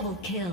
double kill.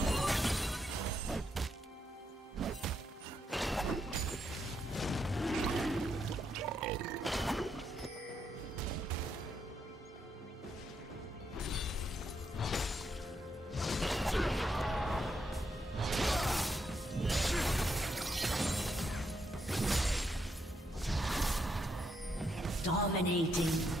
Dominating.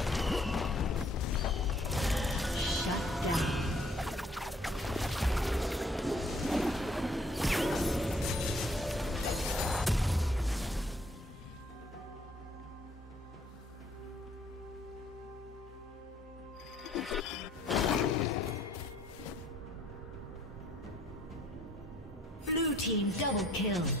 Double kill.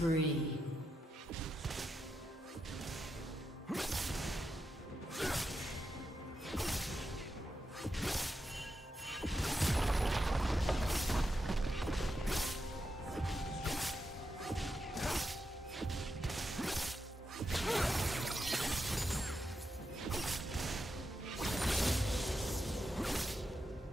Spree.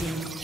Dominating.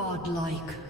Godlike.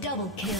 Double kill.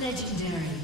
Legendary.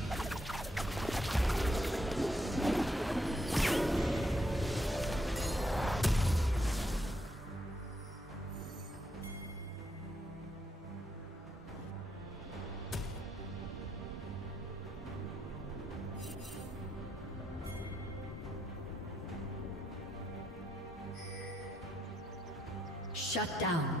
Shut down.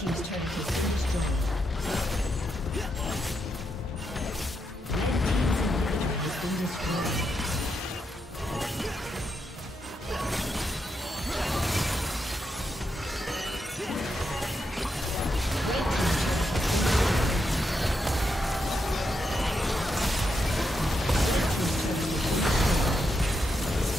team's